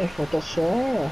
É, falta só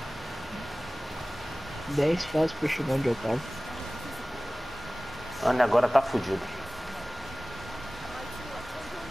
10 fases pra chegar onde eu tava. Anne agora tá fudido.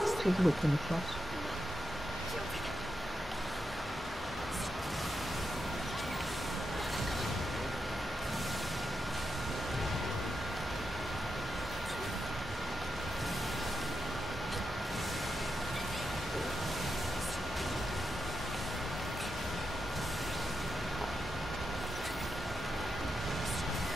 O que que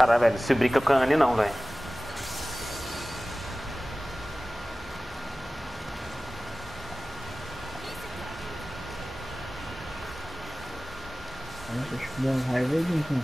Caralho, velho, se brinca com a Anne não, velho. Nossa, acho que dá uma raiva aí, então.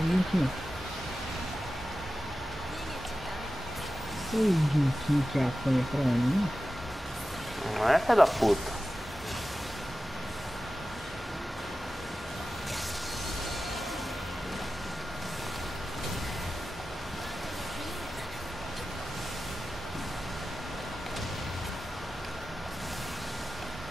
Olha aqui. Oi, Dinquinho que apanha pra mim. Não é filho da puta.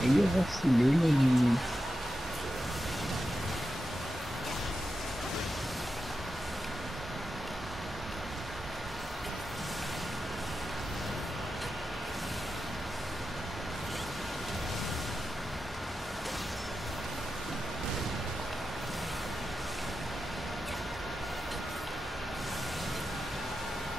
Aí eu vacilei, meu menino.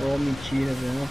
Oh, mentira, velho.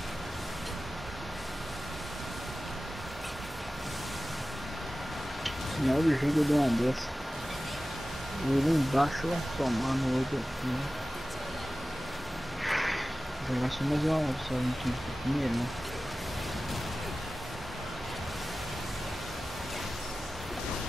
Final do jogo de uma dessa. Ele embaixo vai tomar no outro aqui, né? Jogar só mais uma hora, só não tinha primeiro, né?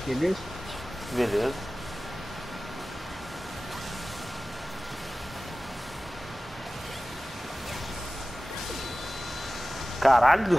Beleza? Beleza. Caralho.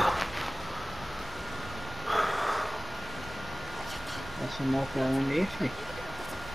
Passa mal pra um meio, filho.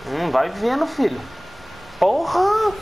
Hum, vai vendo, filho. Porra!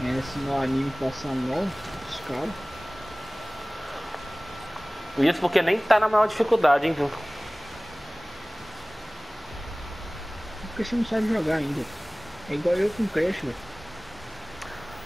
Esse no anime passa mal, os caras. Isso porque nem tá na maior dificuldade, hein, viu? Porque você não sabe jogar ainda. É igual eu com Crash, velho.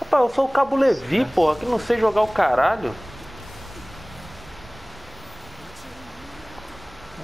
Rapaz, eu sou o Cabo Levi, porra, que não sei jogar o caralho.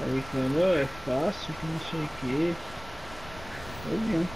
Aí falando, "Ó, é fácil, que não sei o que. Tô vendo.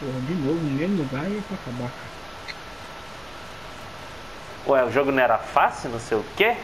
Porra, de novo no mesmo lugar e é pra acabar, cara. Ué, o jogo não era fácil, não sei o quê? É.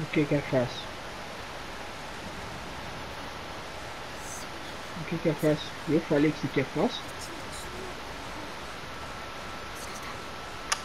O que que é fácil? O que que é fácil? Eu falei que isso aqui é fácil?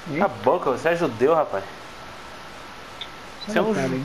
Cala a boca, você é judeu, rapaz. Você é um cara, ju- hein?